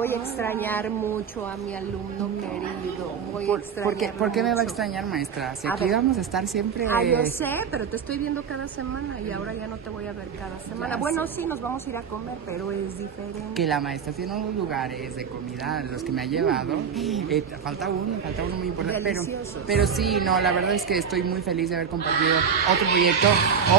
voy a extrañar mucho a mi alumno querido. Voy ¿Por, a extrañar por qué, por qué me va a extrañar, maestra? Si A aquí ver. vamos a estar siempre... Ah, yo sé, pero te estoy viendo cada semana y ahora ya no te voy a ver cada semana. Ya Bueno, sí, nos vamos a ir a comer, pero es diferente. que la maestra tiene unos lugares de comida, los que me ha llevado. Eh, falta uno, falta uno muy importante. Pero, Deliciosos. pero sí, no, la verdad es que estoy muy feliz de haber compartido otro proyecto,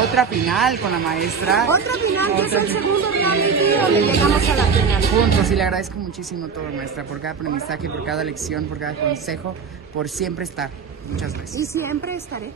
otra final con la maestra. Otra final, que es el final. segundo reality donde llegamos a la final. Y le agradezco muchísimo todo, maestra, por cada aprendizaje, por cada lección, por cada consejo, por siempre estar. Muchas gracias. Y siempre estaré,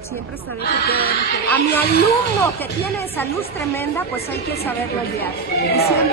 siempre estaré. porque a mi alumno que tiene esa luz tremenda, pues hay que saberlo guiar. Y siempre